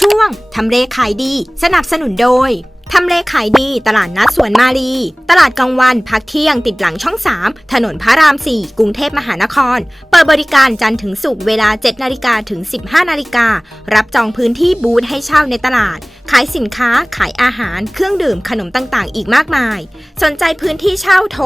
ช่วงทำเลขายดี สนับสนุนโดยทำเลขายดีตลาดนัดสวนมารีตลาดกลางวันพักเที่ยงติดหลังช่อง 3 ถนนพระราม 4 กรุงเทพมหานคร เปิดบริการจันทร์ถึงศุกร์เวลา 7 นาฬิกาถึง 15 นาฬิกา รับจองพื้นที่บูธให้เช่าในตลาด ขายสินค้า ขายอาหาร เครื่องดื่มขนมต่างๆ อีกมากมาย สนใจพื้นที่เช่าโทร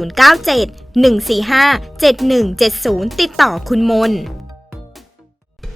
097 145 7170 ติดต่อคุณมน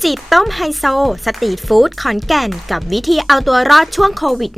จีบต้มไฮโซ สตรีทฟู้ดขอนแก่น กับวิธีเอาตัวรอดช่วงโควิด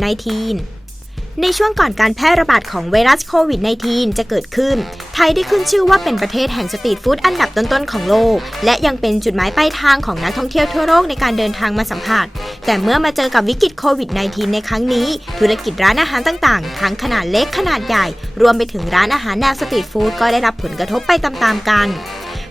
-19 ในช่วงก่อนการแพร่ระบาดของไวรัสโควิด -19 จะเกิดขึ้น ไทยได้ขึ้นชื่อว่าเป็นประเทศแห่งสตรีทฟู้ดอันดับต้นๆของโลก และยังเป็นจุดหมายปลายทางของนักท่องเที่ยวทั่วโลกในการเดินทางมาสัมผัส แต่เมื่อมาเจอกับวิกฤตโควิด -19 ในครั้งนี้ ธุรกิจร้านอาหารต่างๆ ทั้งขนาดเล็กขนาดใหญ่ รวมไปถึงร้านอาหารแนวสตรีทฟู้ดก็ได้รับผลกระทบไปตามๆกัน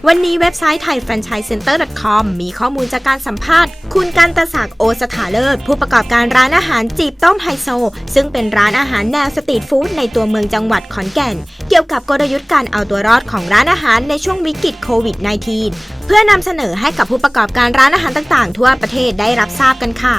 วันนี้เว็บไซต์ไทย f r a n c h i s e Center com มีข้อมูลจากการสัมภาษณ์ คุณกันตศักดิ์โอสถาเลิศ ผู้ประกอบการร้านอาหารจีบต้มไฮโซ ซึ่งเป็นร้านอาหารแนวสตรีทฟู้ดในตัวเมืองจังหวัดขอนแก่น เกี่ยวกับกลยุทธ์การเอาตัวรอดของร้านอาหารในช่วงวิกฤตโควิด -19 เพื่อนำเสนอให้กับผู้ประกอบการร้านอาหารต่างๆ ทั่วประเทศได้รับทราบกันค่ะ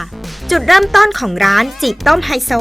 จุดเริ่มต้นของร้านจีบต้มไฮโซ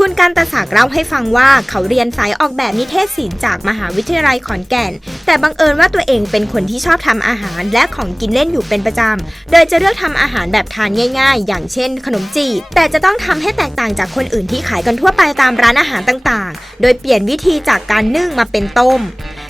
คุณการตศักดิ์เล่าให้ฟังว่าเขาเรียนสายออกแบบนิเทศศิลป์จากมหาวิทยาลัยขอนแก่น แต่บังเอิญว่าตัวเองเป็นคนที่ชอบทำอาหารและของกินเล่นอยู่เป็นประจำ โดยจะเลือกทำอาหารแบบทานง่าย ๆ อย่างเช่น ขนมจีบ แต่จะต้องทำให้แตกต่างจากคนอื่นที่ขายกันทั่วไปตามร้านอาหารต่างๆ โดยเปลี่ยนวิธีจากการนึ่งมาเป็นต้ม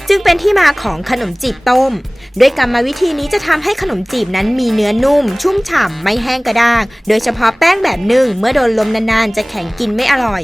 จึงเป็นที่มาของขนมจีบต้ม ด้วยกรรมวิธีนี้จะทำให้ขนมจีบนั้นมีเนื้อนุ่ม ชุ่มฉ่ำไม่แห้งกระด้าง โดยเฉพาะแป้งแบบนึ่งเมื่อโดนลมนานๆ จะแข็งกินไม่อร่อย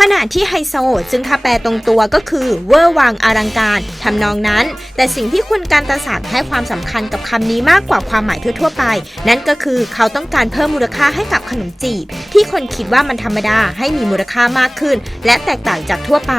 ขณะที่ไฮโซซึ่งถ้าแปลตรงตัวก็คือเวอร์วังอลังการทำนองนั้น แต่สิ่งที่คุณการตศาสตร์ให้ความสำคัญกับคำนี้มากกว่าความหมายทั่วๆไป นั่นก็คือเขาต้องการเพิ่มมูลค่าให้กับขนมจีบ ที่คนคิดว่ามันธรรมดาให้มีมูลค่ามากขึ้น และแตกต่างจากทั่วไป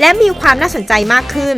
และมีความน่าสนใจมากขึ้น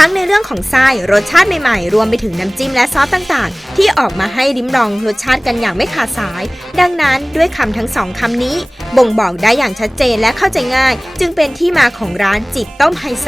ทั้งในเรื่องของไส้รสชาติใหม่ๆ รวมไปถึงน้ำจิ้มและซอสต่างๆ ที่ออกมาให้ริมลองรสชาติกันอย่างไม่ขาดสาย ดังนั้นด้วยคำทั้งสองคำนี้ บ่งบอกได้อย่างชัดเจนและเข้าใจง่าย จึงเป็นที่มาของร้านจิบต้มไฮโซ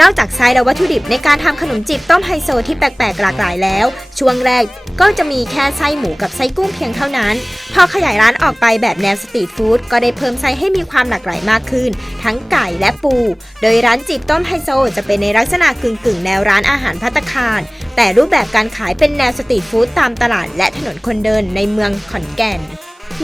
นอกจากไส้และวัตถุดิบในการทำขนมจีบต้มไฮโซที่แปลกๆหลากหลายแล้ว ช่วงแรกก็จะมีแค่ไส้หมูกับไส้กุ้งเพียงเท่านั้น พอขยายร้านออกไปแบบแนวสตรีทฟู้ดก็ได้เพิ่มไส้ให้มีความหลากหลายมากขึ้น ทั้งไก่และปู โดยร้านจีบต้มไฮโซจะเป็นในลักษณะกึ่งๆ แนวร้านอาหารพัตตาคาร แต่รูปแบบการขายเป็นแนวสตรีทฟู้ดตามตลาดและถนนคนเดินในเมืองขอนแก่น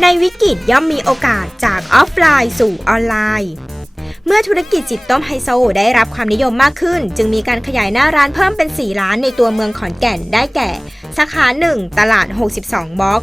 ในวิกฤตย่อมมีโอกาสจากออฟไลน์สู่ออนไลน์ เมื่อธุรกิจจิบต้มไฮโซได้รับความนิยมมากขึ้น จึงมีการขยายหน้าร้านเพิ่มเป็น 4 ร้านในตัวเมืองขอนแก่นได้แก่ สาขา 1 ตลาด 62 บล็อก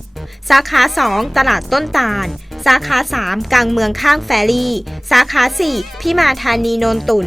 สาขา 2 ตลาดต้นตาล สาขา 3 กลางเมืองข้างแฟรี่ สาขา 4 พิมาธานีโนนตุน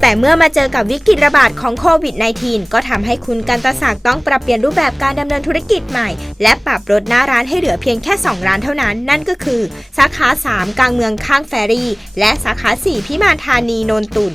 แต่เมื่อมาเจอกับวิกฤตระบาดของโควิด -19 ก็ทำให้คุณกันตศักดิ์ต้องปรับเปลี่ยนรูปแบบการดำเนินธุรกิจใหม่ และปรับลดหน้าร้านให้เหลือเพียงแค่ 2 ร้านเท่านั้น นั่นก็คือ สาขา 3 กลางเมืองข้างแฟรี่และสาขา 4 พิมานธานีโนนตุน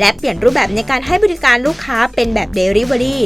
และเปลี่ยนรูปแบบในการให้บริการลูกค้าเป็นแบบ Delivery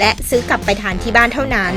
และซื้อกลับไปทานที่บ้านเท่านั้น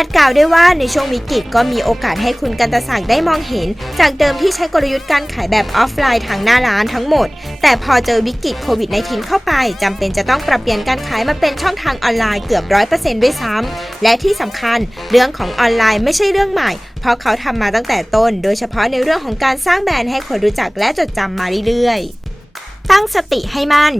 อาจกล่าวได้ว่าในช่วงวิกฤตก็มีโอกาสให้คุณกันตศักดิ์ได้มองเห็น จากเดิมที่ใช้กลยุทธ์การขายแบบออฟไลน์ทางหน้าร้านทั้งหมด แต่พอเจอวิกฤตโควิด -19 เข้าไปจำเป็นจะต้องปรับเปลี่ยนการขายมาเป็นช่องทางออนไลน์เกือบร้อยเปอร์เซ็นต์ด้วยซ้ำและที่สำคัญเรื่องของออนไลน์ไม่ใช่เรื่องใหม่ เพราะเขาทำมาตั้งแต่ต้น โดยเฉพาะในเรื่องของการสร้างแบรนด์ให้คนรู้จักและจดจำมาเรื่อยๆ ตั้งสติให้มั่น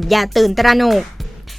อย่าตื่นตระหนก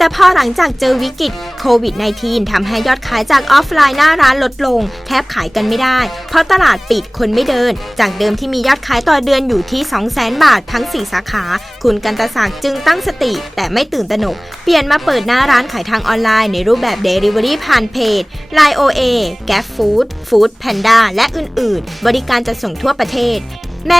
แต่พอหลังจากเจอวิกฤตโควิด -19 ทำให้ยอดขายจากออฟไลน์หน้าร้านลดลง แทบขายกันไม่ได้ เพราะตลาดปิดคนไม่เดิน จากเดิมที่มียอดขายต่อเดือนอยู่ที่ 200,000 บาททั้ง 4 สาขา คุณกันตศักดิ์จึงตั้งสติ แต่ไม่ตื่นตระหนก เปลี่ยนมาเปิดหน้าร้านขายทางออนไลน์ในรูปแบบ Delivery ผ่านเพจ Line OA Gap Food Food Panda และอื่น ๆ บริการจะส่งทั่วประเทศ แม้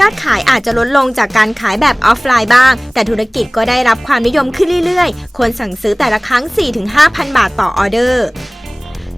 ยอดขายอาจจะลดลงจากการขายแบบออฟไลน์บ้าง แต่ธุรกิจก็ได้รับความนิยมขึ้นเรื่อยๆ คนสั่งซื้อแต่ละครั้ง 4-5,000 บาทต่อออเดอร์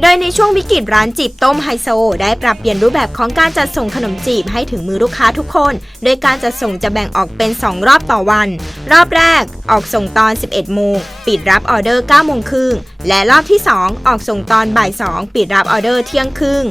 โดยในช่วงวิกฤตร้านจีบต้มไฮโซ ได้ปรับเปลี่ยนรูปแบบของการจัดส่งขนมจีบให้ถึงมือลูกค้าทุกคน โดยการจัดส่งจะแบ่งออกเป็น 2 รอบต่อวัน รอบแรกออกส่งตอน 11 โมง ปิดรับออเดอร์9โมงครึ่ง และรอบที่ 2 ออกส่งตอนบ่าย 2 ปิดรับออเดอร์เที่ยงครึ่ง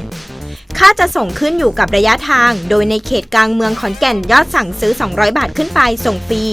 ค่าจะส่งขึ้นอยู่กับระยะทาง โดยในเขตกลางเมืองขอนแก่นยอดสั่งซื้อ 200 บาทขึ้นไปส่งฟรี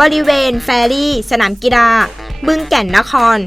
บริเวณ แฟรี่ สนามกีฬา บึงแก่นนคร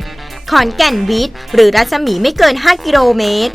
ขอนแก่นวิทย์ หรือรัศมีไม่เกิน 5 กิโลเมตร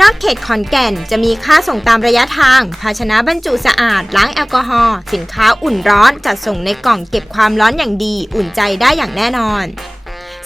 นอกเขตขอนแก่นจะมีค่าส่งตามระยะทาง ภาชนะบรรจุสะอาด ล้างแอลกอฮอล์ สินค้าอุ่นร้อน จัดส่งในกล่องเก็บความร้อนอย่างดี อุ่นใจได้อย่างแน่นอน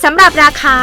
สำหรับราคา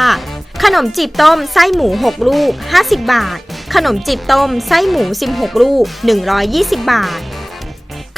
ขนมจีบต้มไส้หมู 6 ลูก 50 บาท ขนมจีบต้มไส้หมู 16 ลูก 120 บาท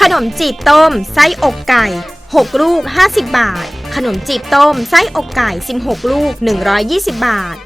ขนมจีบต้ม ไส้อกไก่ 6 ลูก 50 บาท ขนมจีบต้ม ไส้อกไก่ 16 ลูก 120 บาท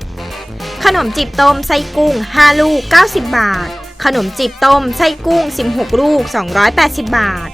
ขนมจีบต้มไส้กุ้ง 5 ลูก 90 บาท ขนมจีบต้มไส้กุ้ง 16 ลูก 280 บาท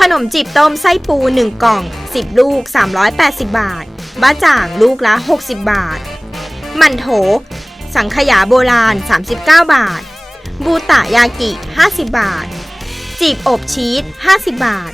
ขนมจีบต้มไส้ปู 1 กล่อง 10 ลูก 380 บาท บ้าจ่างลูกละ 60 บาท มันโถ สังขยาโบราณ 39 บาท บูตะยากิ 50 บาท จีบอบชีส 50 บาท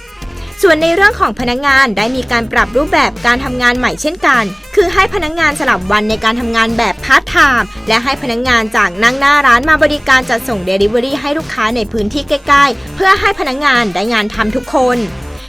ส่วนในเรื่องของพนักงานได้มีการปรับรูปแบบการทำงานใหม่เช่นกัน คือให้พนักงานสลับวันในการทำงานแบบพาร์ทไทม์และให้พนักงานจากนั่งหน้าร้านมาบริการจัดส่งเดลิเวอรี่ให้ลูกค้าในพื้นที่ใกล้ ๆ เพื่อให้พนักงานได้งานทำทุกคน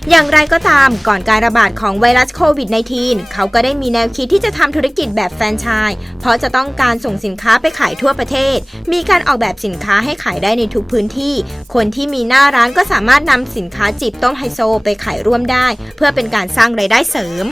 อย่างไรก็ตามก่อนการระบาดของไวรัสโควิด -19 เขาก็ได้มีแนวคิดที่จะทำธุรกิจแบบแฟรนไชส์เพราะจะต้องการส่งสินค้าไปขายทั่วประเทศ มีการออกแบบสินค้าให้ขายได้ในทุกพื้นที่ คนที่มีหน้าร้านก็สามารถนำสินค้าจีบต้มไฮโซไปขายร่วมได้ เพื่อเป็นการสร้างรายได้เสริม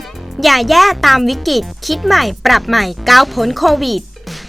อย่าแย่ตามวิกฤต คิดใหม่ปรับใหม่ก้าวพ้นโควิด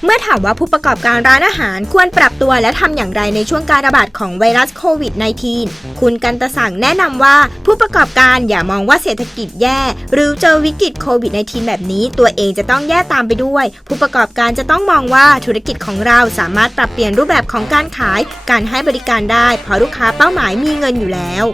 เมื่อถามว่าผู้ประกอบการร้านอาหารควรปรับตัวและทำอย่างไรในช่วงการระบาดของไวรัสโควิด -19 คุณกันตสั่งแนะนำว่าผู้ประกอบการอย่ามองว่าเศรษฐกิจแย่ หรือเจอวิกฤตโควิด -19 แบบนี้ ตัวเองจะต้องแย่ตามไปด้วย ผู้ประกอบการจะต้องมองว่าธุรกิจของเราสามารถปรับเปลี่ยนรูปแบบของการขาย การให้บริการได้ เพราะลูกค้าเป้าหมายมีเงินอยู่แล้ว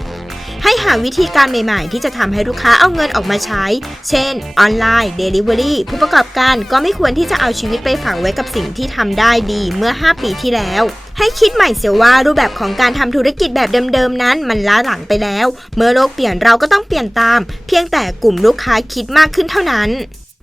ให้หาวิธีการใหม่ๆ ที่จะทำให้ลูกค้าเอาเงินออกมาใช้ เช่น ออนไลน์ Delivery ผู้ประกอบการก็ไม่ควรที่จะเอาชีวิตไปฝากไว้กับสิ่งที่ทำได้ดีเมื่อ 5 ปีที่แล้วให้คิดใหม่เสียว่ารูปแบบของการทำธุรกิจแบบเดิมๆนั้น มันล้าหลังไปแล้ว เมื่อโลกเปลี่ยนเราก็ต้องเปลี่ยนตาม เพียงแต่กลุ่มลูกค้าคิดมากขึ้นเท่านั้น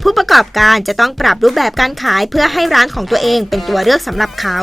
ผู้ประกอบการจะต้องปรับรูปแบบการขายเพื่อให้ร้านของตัวเองเป็นตัวเลือกสำหรับเขา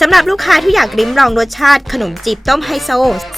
สำหรับลูกค้าที่อยากริมลองรสชาติขนมจีบต้มไฮโซ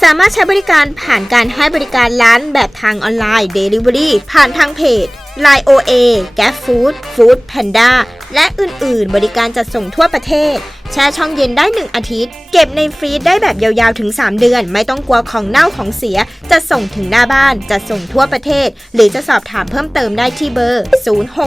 สามารถใช้บริการผ่านการให้บริการร้านแบบทางออนไลน์ Delivery ผ่านทางเพจ Line OA g a p Food Food Panda และอื่น ๆ บริการจัดส่งทั่วประเทศ แช่ช่องเย็นได้ 1 อาทิตย์ เก็บในฟรีซได้แบบยาวๆถึง 3 เดือน ไม่ต้องกลัวของเน่าของเสีย จะส่งถึงหน้าบ้าน จะส่งทั่วประเทศ หรือจะสอบถามเพิ่มเติมได้ที่เบอร์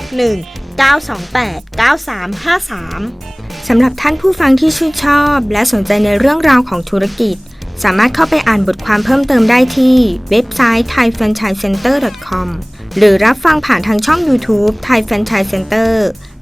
061 928 9353 สำหรับท่านผู้ฟังที่ชื่นชอบ และสนใจในเรื่องราวของธุรกิจ สามารถเข้าไปอ่านบทความเพิ่มเติมได้ที่เว็บไซต์ thaifranchisecenter.com หรือรับฟังผ่านทางช่อง YouTube Thai Franchise Center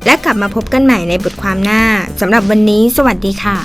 และกลับมาพบกันใหม่ในบทความหน้าสำหรับวันนี้ สวัสดีค่ะ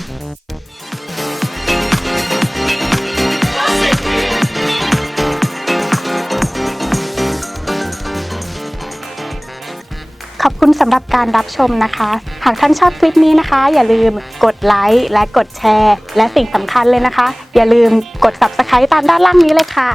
ขอบคุณสำหรับการรับชมนะคะ หากท่านชอบคลิปนี้นะคะ อย่าลืมกดไลค์และกดแชร์ และสิ่งสำคัญเลยนะคะ อย่าลืมกด subscribe ตามด้านล่างนี้เลยค่ะ